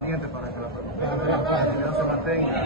para que la mantenga, se mantenga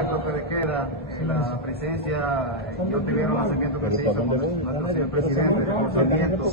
el toque de queda, la presencia y un lanzamiento que se hizo con nuestro señor presidente de forzamiento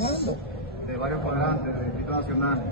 de varios cuadrantes del Distrito Nacional.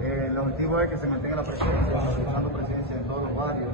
Eh, el objetivo es que se mantenga la presencia, la presencia en todos los barrios,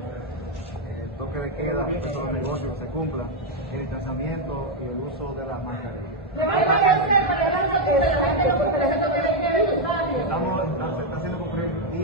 el toque de queda, que todos los negocios se cumplan, el distanciamiento y el uso de las mascarillas.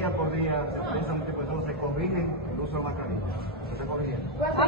Día por día se se corrigen el uso de mascarilla. Se está.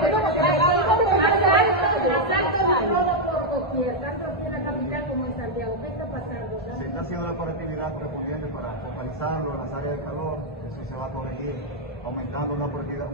Se haciendo la operatividad correspondiente para focalizarlo en las áreas de calor, eso se va a corregir, aumentando una operatividad,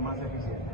más eficiente.